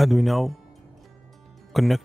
and we now connect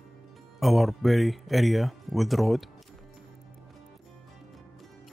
our berry area with road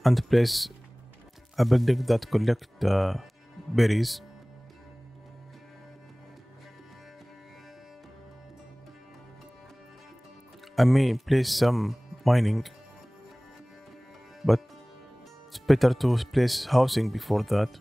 and place a building that collect uh, berries? I may place some mining but it's better to place housing before that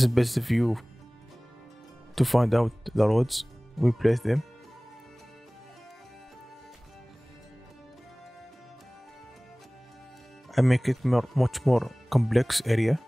this is best view to find out the roads we place them. I make it more, much more complex area.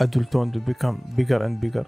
Adult one to become bigger and bigger.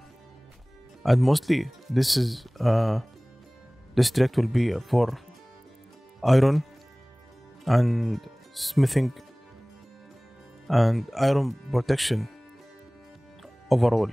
And mostly this is uh, track will be for iron and smithing and iron protection overall.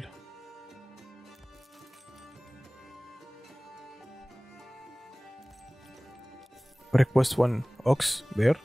Request one ox there.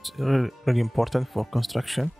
It's really, really important for construction.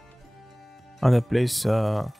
And I place uh,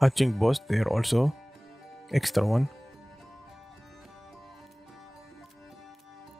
hitching post there also. Extra one.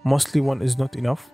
Mostly one is not enough.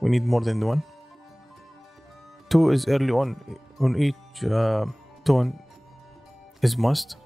We need more than one. Two is early on on each uh, tone is must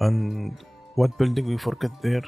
and what building we forget there?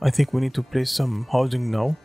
I think we need to place some housing now.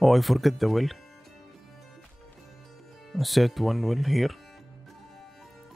Oh I forget the well. Set one well here.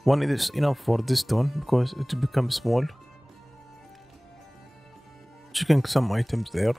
One is enough for this stone because it becomes small checking some items there.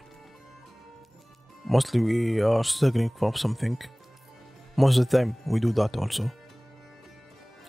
Mostly we are struggling for something. Most of the time we do that also.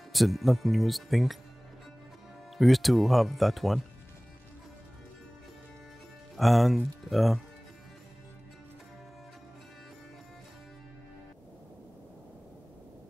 It's a not new thing. We used to have that one. And uh,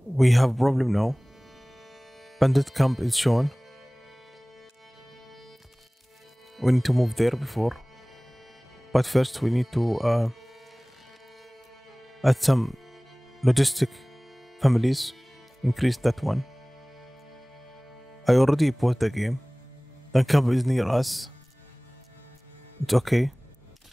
we have problem now. Bandit camp is shown. We need to move there before but first we need to uh, add some logistic families. Increase that one. I already bought the game. The camp is near us. It's okay.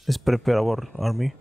Let's prepare our army.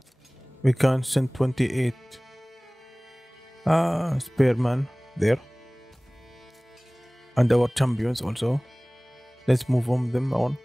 We can send 28 uh, spearman there. And our champions also. Let's move on them on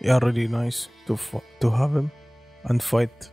yeah really nice to to have him and fight.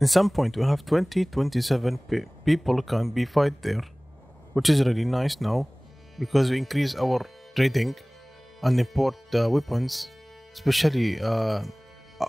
In some point we have 20 27 pe- people can be fight there which is really nice now because we increase our trading and import uh, weapons especially uh, uh,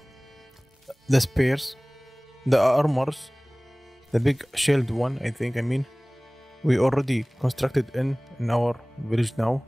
the spears the armors the big shield one i think i mean. We already constructed in in our village now.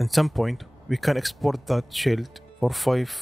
At some point we can export that shield for five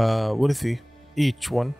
uh wealthy each one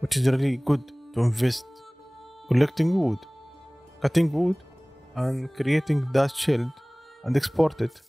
which is really good to invest. Collecting wood cutting wood and creating that shield and export it.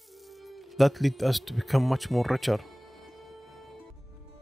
That lead us to become much more richer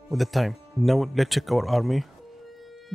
with the time. Now let's check our army.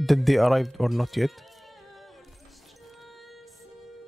Did they arrive or not yet?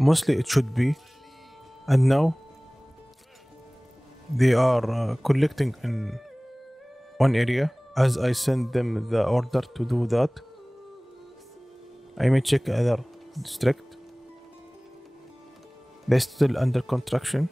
Mostly it should be. And now they are uh, collecting in one area. As I send them the order to do that I may check other district. They're still under construction.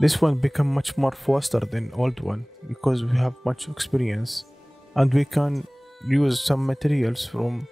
This one become much more faster than old one because we have much experience and we can use some materials from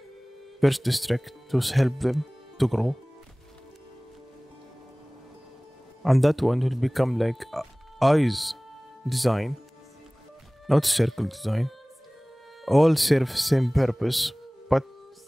first district to help them to grow and that one will become like uh, eyes design not circle design. All serve same purpose but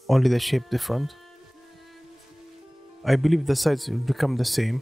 only the shape different. I believe the sides will become the same.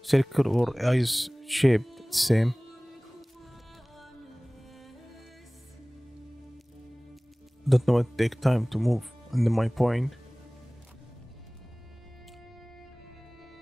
Circle or eyes shaped same. Don't know it take time to move. Under my point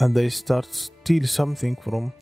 and they start steal something from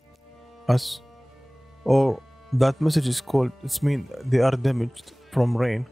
us. Or that message is called it's mean they are damaged from rain.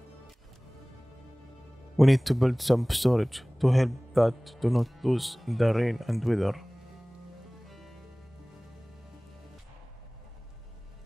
We need to build some storage to help that do not lose the rain and weather.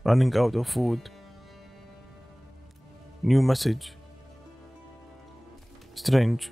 Running out of food. New message. Strange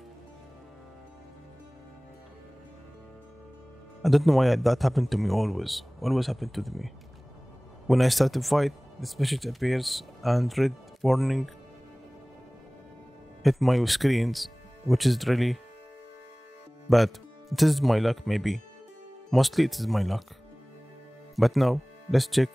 I don't know why that happened to me always. Always happened to me. When I start to fight, this message appears and red warning hit my screens, which is really bad. This is my luck, maybe. Mostly it is my luck. But now, let's check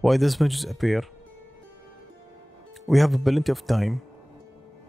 why these messages appear. We have plenty of time.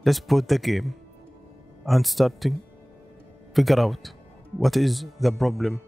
Let's put the game and starting figure out what is the problem?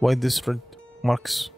Why this red marks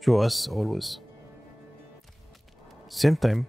show us always? Same time,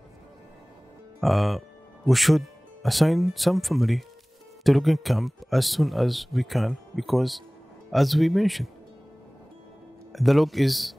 uh, we should assign some family to logging camp as soon as we can because, as we mentioned, the log is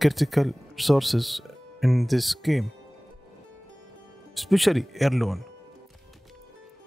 critical resources in this game, especially early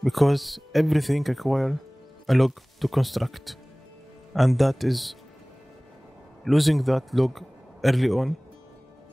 because everything requires a log to construct and that is losing that log early on.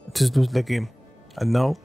It is lose the game. And now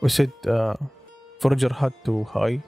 we said uh, forager had to high.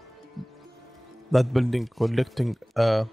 That building collecting uh,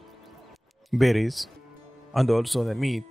berries and also the meat.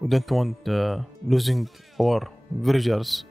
We don't want uh, losing our villagers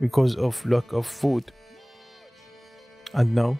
because of lack of food. And now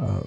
uh,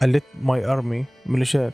I let my army, militia,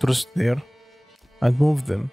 trust there and move them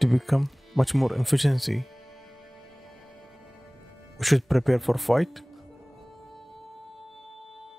to become much more efficiency. We should prepare for fight.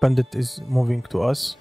Bandit is moving to us.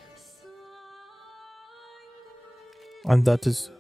And that is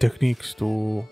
techniques to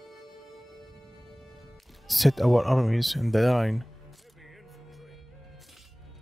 set our armies in the line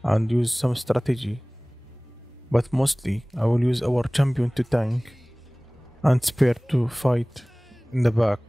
and use some strategy but mostly I will use our champion to tank and spare to fight in the back.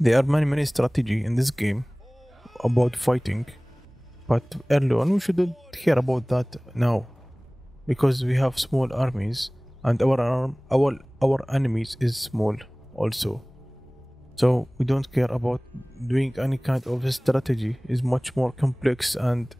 There are many many strategy in this game about fighting, but early on we shouldn't care about that now, because we have small armies and our arm, our our enemies is small also. So we don't care about doing any kind of strategy is much more complex and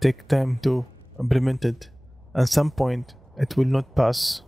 take time to implement it at some point it will not pass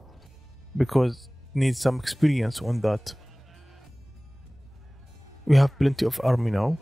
because needs some experience on that. We have plenty of army now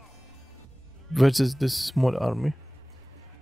versus this small army.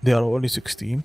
They are only 16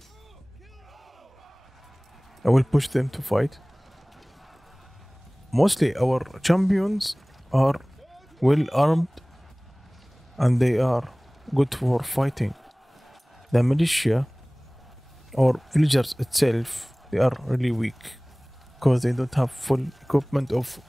I will push them to fight. Mostly our champions are well armed and they are good for fighting. The militia or villagers itself they are really weak. Because they don't have full equipment of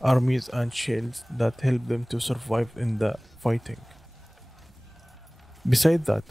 armies and shields that help them to survive in the fighting. Besides that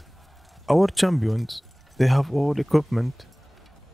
our champions they have all equipment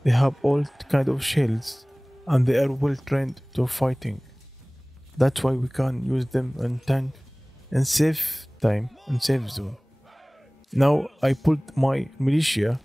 they have all kind of shields and they are well trained to fighting. That's why we can use them in tank and save time and save zone. Now i put my militia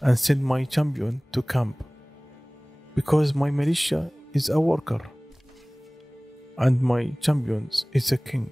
and send my champion to camp because my militia is a worker and my champions is a king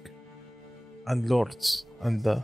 and lords and the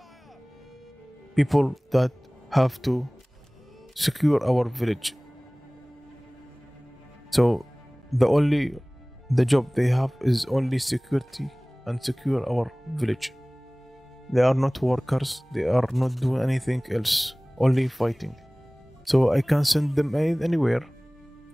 people that have to secure our village. So the only the job they have is only security and secure our village. They are not workers they are not doing anything else only fighting so I can send them anywhere,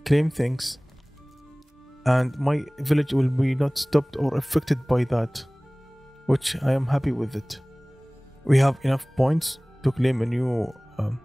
claim things, and my village will be not stopped or affected by that, which I am happy with it. We have enough points to claim a new um,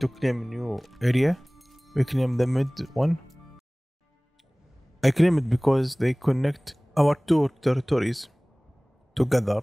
to claim a new area. We claim the mid one. I claim it because they connect our two territories together,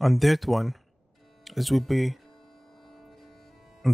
and that one is will be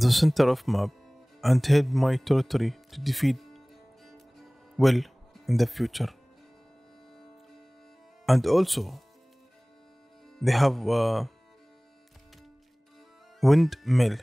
the center of map and help my territory to defeat well in the future. And also, they have a windmill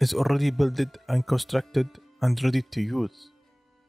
is already built and constructed and ready to use.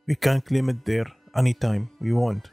We can claim it there anytime we want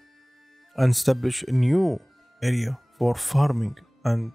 and establish a new area for farming and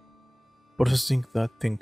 processing that thing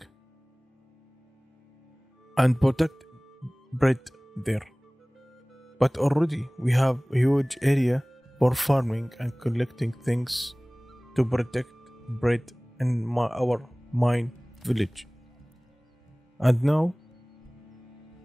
and protect bread there. But already we have a huge area for farming and collecting things to protect bread in my, our mine village. And now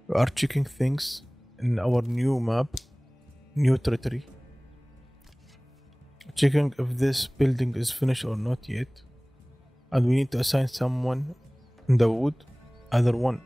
we are checking things in our new map, new territory. Checking if this building is finished or not yet. And we need to assign someone in the wood, other one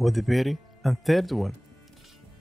with the berry, and third one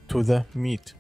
to the meat.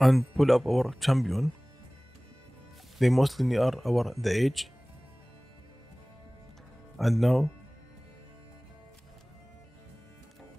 And pull up our champion. They mostly are our the age. And now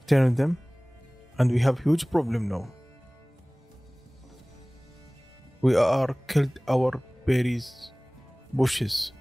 turn them and we have huge problem now. We are killed our berries bushes.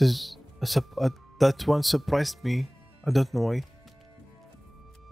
This uh, that one surprised me. I don't know why.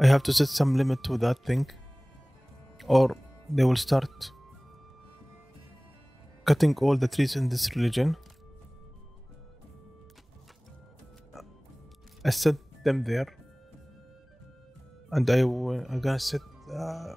I have to set some limit to that thing, or they will start cutting all the trees in this religion. I set them there, and I I'm gonna set uh,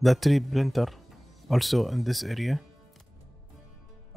the tree planter also in this area.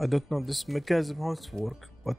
I don't know this mechanism how it work, but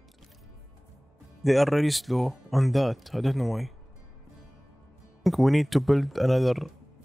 they are really slow on that. I don't know why. I think we need to build another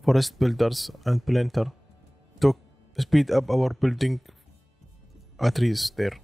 forest builders and planter to speed up our building trees there.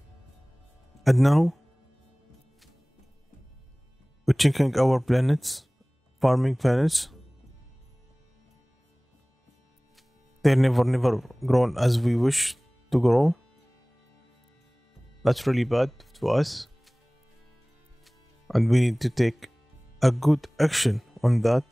And now we're checking our planets, farming planets. They're never never grown as we wish to grow. That's really bad to us. And we need to take a good action on that.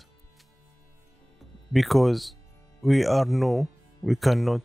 Because we are no we cannot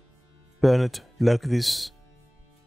burn it like this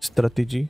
strategy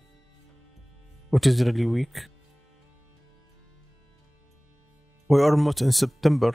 which is really weak. We're almost in september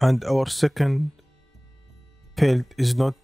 and our second field is not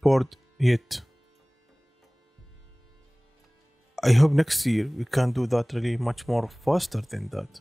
poured yet I hope next year we can do that really much more faster than that.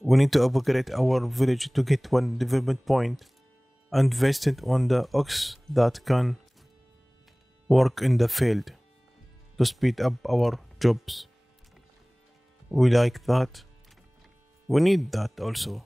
We need to upgrade our village to get one development point and invest it on the ox that can work in the field to speed up our jobs. We like that. We need that also.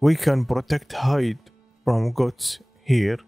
We can protect hide from goats here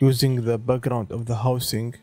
using the background of the housing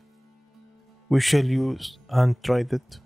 we shall use and try that.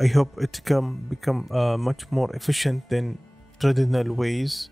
I hope it can become uh, much more efficient than traditional ways.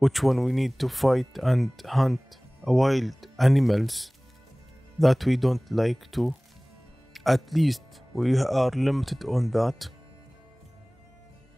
Which one we need to fight and hunt wild animals that we don't like to. At least we are limited on that.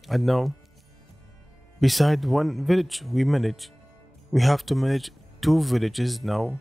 And now beside one village we manage we have to manage two villages now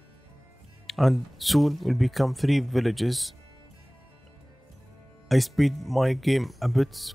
and soon will become three villages. I speed my game a bit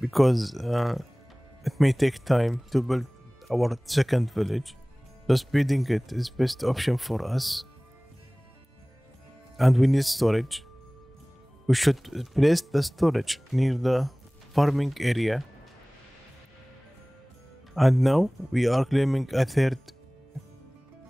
because uh, it may take time to build our second village. So speeding it is best option for us. And we need storage. We should place the storage near the farming area and now we are claiming a third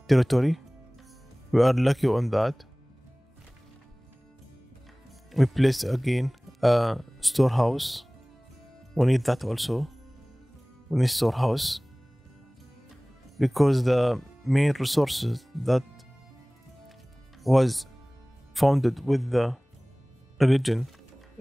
territory. We are lucky on that. We place again a storehouse. We need that also. We need storehouse. Because the main resources that was founded with the religion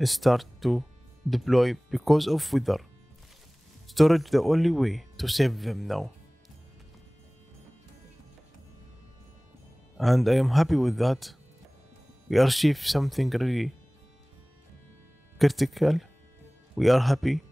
start to deploy because of weather storage the only way to save them now. and I am happy with that. We achieved something really critical. We are happy